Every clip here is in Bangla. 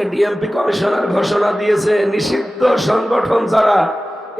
আজকে ডিএমপি কমিশনার ঘোষণা দিয়েছে, নিষিদ্ধ সংগঠন যারা,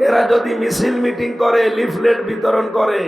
এরা যদি মিছিল মিটিং করে, লিফলেট বিতরণ করে,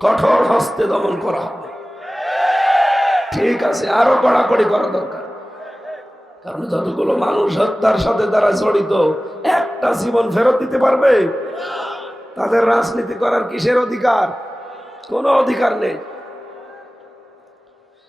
কঠোর হস্তে দমন করা হবে। ঠিক আছে, আরও কড়াকড়ি করা দরকার। কারণ যতগুলো মানুষ হত্যার সাথে তারা জড়িত, একটা জীবন ফেরত দিতে পারবে? তাদের রাজনীতি করার কিসের অধিকার? কোনো অধিকার নেই।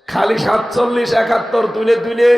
খালি সাতচল্লিশ, একাত্তর, তুলে তুলে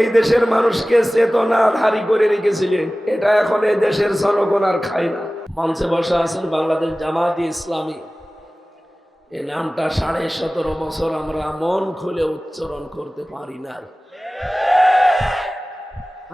এই দেশের মানুষকে চেতনা ধারী করে রেখেছিলেন এটা এখন এই দেশের জনগণ আর খায় না। মঞ্চে বসা আছেন বাংলাদেশ জামাতি ইসলামী। এই নামটা সাড়ে সতেরো বছর আমরা মন খুলে উচ্চারণ করতে পারি না।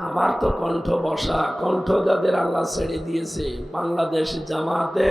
আমার তো কণ্ঠ বসা, কণ্ঠ যাদের আল্লাহ ছেড়ে দিয়েছে, বাংলাদেশ জামাতে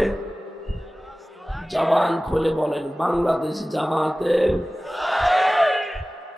জবান খুলে বলেন, বাংলাদেশ জামাতে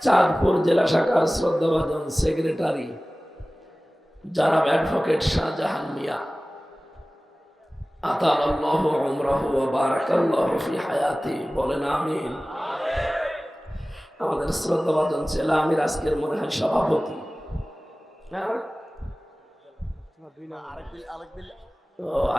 চাঁদপুর জেলা শাখার শ্রদ্ধাভাজন সেক্রেটারি যারা অ্যাডভোকেট শাহজাহান মিয়া। আতালাল্লাহু উমরাহু বারাকাল্লাহু ফি হায়াতি। বলেন আমিন। আমাদের শ্রদ্ধাভাজন জেলা আমির আজকের মনে হয় সভাপতি। হ্যাঁ?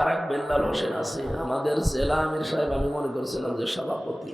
আরেক বেল্লাল হোসেন আছে। আমাদের জেলা আমির সাহেব, আমি মনে করছিলাম যে সভাপতি।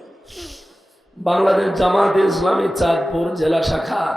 বাংলাদেশ জামাত ইসলামী চাঁদপুর জেলা শাখার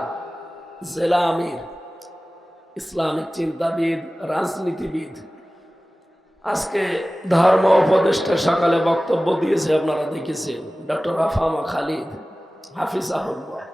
জেলা আমির, ইসলামিক চিন্তাবিদ, রাজনীতিবিদ। আজকে ধর্ম উপদেষ্টা সকালে বক্তব্য দিয়েছে, আপনারা দেখেছেন। ডক্টর আফামা খালিদ, হাফিজ আহম্মদ।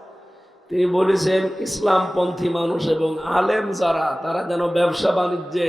তিনি বলেছেন, ইসলামপন্থী মানুষ এবং আলেম যারা, তারা যেন ব্যবসা বাণিজ্যে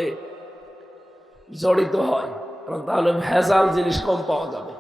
জড়িত হয়, কারণ তাহলে ভেজাল জিনিস কম পাওয়া যাবে।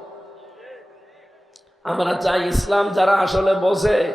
আমরা চাই ইসলাম যারা আসলে বসে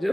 যে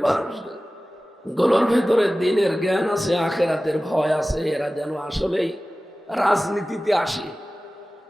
গুলোর ভেতরে দিনের জ্ঞান আছে, আখেরাতের ভয় আছে, এরা যেন আসলেই রাজনীতিতে আসে।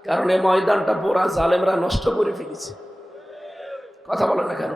কারণ এই ময়দানটা পুরা জালেমরা নষ্ট করে ফেলেছে। কথা বলে না কেন?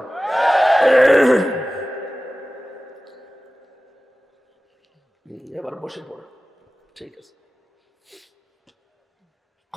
এবার বসে পড়ে। ঠিক আছে।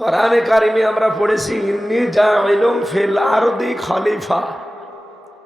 কোরআনে কারিমে আমরা পড়েছি, ইন্নি জাইলুম ফিল আরদি খলিফা।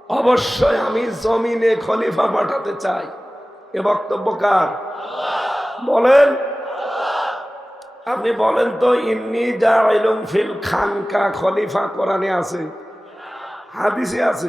অবশ্যই আমি জমিনে খলিফা পাঠাতে চাই। এ বক্তব্য কার? বলেন। আপনি বলেন তো, ইন্নি জাইলুম ফিল খানকা খলিফা। কোরআনে আছে। হাদিসে আছে।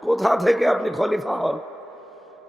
কোথা থেকে আপনি খলিফা হন?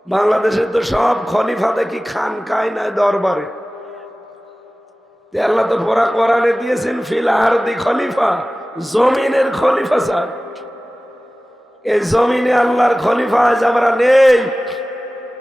বাংলাদেশের তো সব খলিফা দেখি খানকায় নাই দরবারে। আল্লাহ তো পড়া কোরআনে দিয়েছেন, ফিল আরদি খলিফা, জমিনের খলিফা স্যার এই জমিনে আল্লাহর খলিফা আজ আমরা নেই।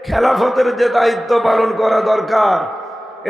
খেলাফতের যে দায়িত্ব পালন করা দরকার,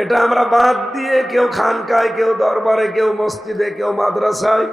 এটা আমরা বাদ দিয়ে কেউ খানকায়, কেউ দরবারে, কেউ মসজিদে, কেউ মাদ্রাসায়,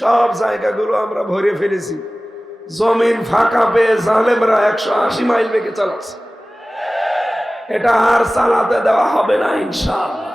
সব জায়গাগুলো আমরা ভরে ফেলেছি। জমিন ফাঁকা পেয়ে জালেমরা একশো আশি মাইল বেগে চালাচ্ছে। এটা আর চালাতে দেওয়া হবে না, ইনশাআল্লাহ।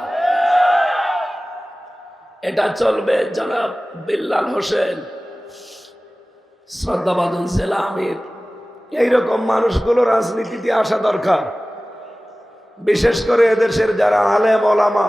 এটা চলবে জনাব বিল্লাল হোসেন। শ্রদ্ধাবাদন জেলা আমির। এইরকম মানুষগুলো রাজনীতিতে আসা দরকার। বিশেষ করে এদেশের যারা আলেম ওলামা,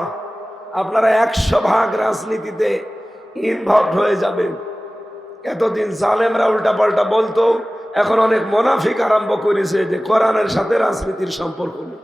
আপনারা একশো ভাগ রাজনীতিতে ইনভলভ হয়ে যাবেন। এতদিন জালেমরা উল্টাপাল্টা বলতো, এখন অনেক মোনাফিক আরম্ভ করেছে যে কোরআনের সাথে রাজনীতির সম্পর্ক নেই।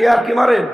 ইয়ার কি মারেন?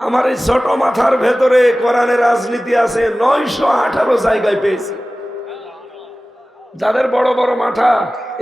আমার এই ছোট মাথার ভেতরে কোরআনের রাজনীতি আছে, নয়শো আঠারো জায়গায় পেয়েছি। যাদের বড় বড় মাথা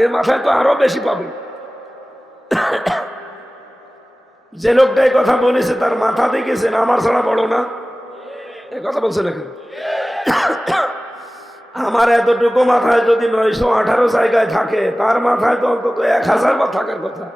এর মাথায় তো আরও বেশি পাবে। যে লোকটাই কথা বলেছে, তার মাথা দেখেছেন? আমার ছাড়া বড় না? এ কথা বলছে নাকি আমার এতটুকু মাথায় যদি নয়শো আঠারো জায়গায় থাকে, তার মাথায় তো অন্তত এক হাজার বার থাকার কথা।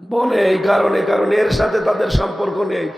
বলে এই কারণে, কারণ এর সাথে তাদের সম্পর্ক নেই।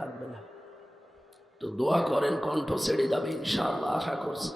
লাগবে না। তো দোয়া করেন, কণ্ঠ ছেড়ে যাবে, ইনশাআল্লাহ, আশা করছি।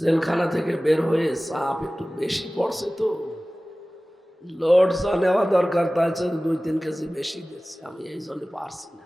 জেলখানা থেকে বের হয়ে চাপ একটু বেশি পড়ছে তো। লোড যা নেওয়া দরকার চেয়ে দুই তিন কেজি বেশি দিচ্ছে। আমি এই জন্য পারছি না।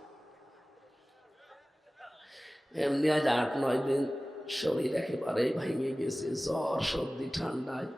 এমনি আজ আট, নয় দিন শরীর একেবারে ভেঙে গেছে, জ্বর, সর্দি, ঠান্ডায়।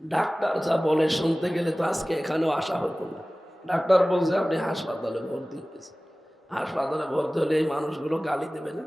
ডাক্তার যা বলে শুনতে গেলে তো আজকে এখানেও আসা হতো না। ডাক্তার বলছে, আপনি হাসপাতালে ভর্তি হয়েছে হাসপাতালে ভর্তি হলে এই মানুষগুলো গালি দেবে না?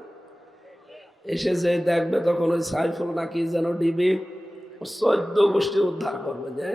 এসে যে দেখবে তখন ওই সাইফুল নাকি যেন ডিবি চোদ্দ গোষ্ঠী উদ্ধার করবে, যে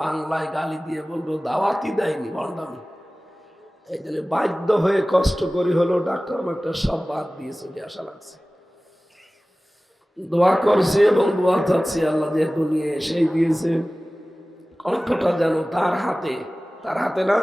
বাংলায় গালি দিয়ে বলব দাওয়াতি দেয়নি, ভণ্ডামি। এই জন্য বাধ্য হয়ে কষ্ট করি হলো, ডাক্তার মাক্টার সব বাদ দিয়ে চলে আসা লাগছে। দোয়া করছি এবং দোয়া চাচ্ছি আল্লাহ যেহেতু নিয়ে এসেই দিয়েছে। কণ্ঠটা যেন তার হাতে তার হাতে না?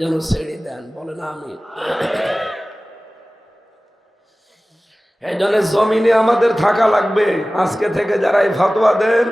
যেন ছেড়ে দেন, বলে না আমি। এই জন্য জমিনে আমাদের থাকা লাগবে। আজকে থেকে যারা এই ফতোয়া দেন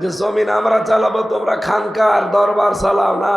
যে, জমিন আমরা চালাবো, তোমরা খানকার দরবার চালাও না।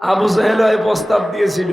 আবু জাহেল প্রস্তাব দিয়েছিল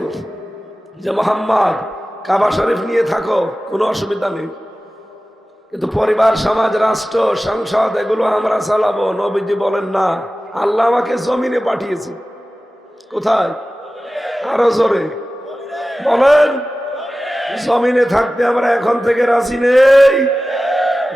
যে, মোহাম্মদ, কাবা শরীফ নিয়ে থাকো, কোনো অসুবিধা নেই। কিন্তু পরিবার, সমাজ, রাষ্ট্র, সংসদ, এগুলো আমরা চালাবো। নবীজি বলেন, না, আল্লাহ আমাকে জমিনে পাঠিয়েছে। কোথায়? আরও জোরে। বলেন, জমিনে থাকতে আমরা এখন থেকে রাজি নেই।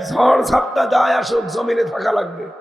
ঝড় ঝাপটা যায় আসুক, জমিনে থাকা লাগবে।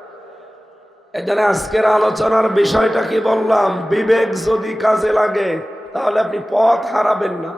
এখানে আজকের আলোচনার বিষয়টা কি বললাম? বিবেক যদি কাজে লাগে, তাহলে আপনি পথ হারাবেন না।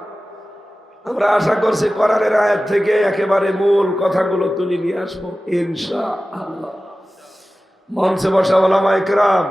আমরা আশা করছি করারের আয়াত থেকে একেবারে মূল কথাগুলো তুলে নিয়ে আসব ইনশা আল্লাহ মঞ্চে বসা ওলামা একরাম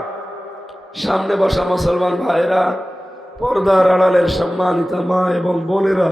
সামনে বসা মুসলমান ভাইরা পর্দার আড়ালের সম্মানিতা মা এবং বোনেরা,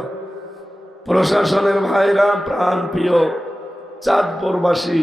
প্রশাসনের ভাইরা প্রাণ প্রিয় চাঁদপুরবাসী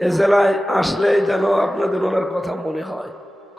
এ জেলায় যেন আপনাদের ওনার কথা মনে হয়।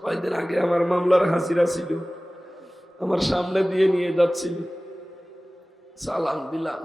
কয়েকদিন আগে আমার মামলার হাজিরা ছিল। আমার সামনে দিয়ে নিয়ে যাচ্ছিল। সালাম দিলাম।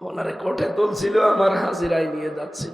ওনারে কোঠে তুলছিল, আমার হাজিরায় নিয়ে যাচ্ছিল।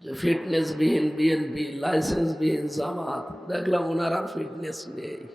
যে ফিটনেস বিহীন বিএনপি লাইসেন্স বিহীন জামাত, দেখলাম ওনার আর ফিটনেস নেই।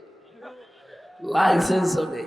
লাইসেন্সও নেই।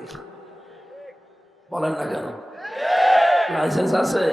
বলেন না কেন? লাইসেন্স আছে।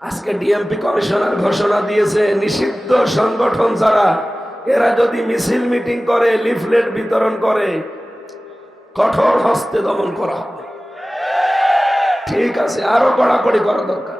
আজকে ডিএমপি কমিশনার ঘোষণা দিয়েছে, নিষিদ্ধ সংগঠন যারা, এরা যদি মিছিল মিটিং করে, লিফলেট বিতরণ করে, কঠোর হস্তে দমন করা হবে। ঠিক আছে, আরও কড়াকড়ি করা দরকার।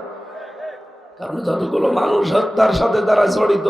কারণ যতগুলো মানুষ হত্যার সাথে তারা জড়িত,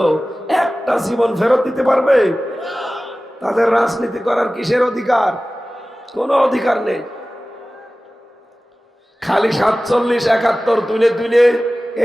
একটা জীবন ফেরত দিতে পারবে? তাদের রাজনীতি করার কিসের অধিকার? কোনো অধিকার নেই। খালি সাতচল্লিশ, একাত্তর, তুলে তুলে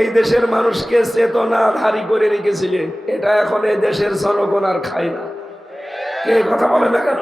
এই দেশের মানুষকে চেতনা ধারী করে রেখেছিলেন এটা এখন এই দেশের জনগণ আর খায় না। কে কথা বলে না কেন?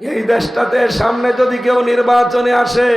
এই দেশটাতে সামনে যদি কেউ নির্বাচনে আসে,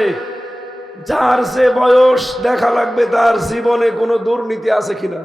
যার যে বয়স দেখা লাগবে তার জীবনে কোনো দুর্নীতি আছে কিনা?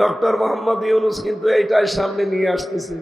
ডক্টর মোহাম্মদ ইউনুস কিন্তু এইটাই সামনে নিয়ে আসতেছে।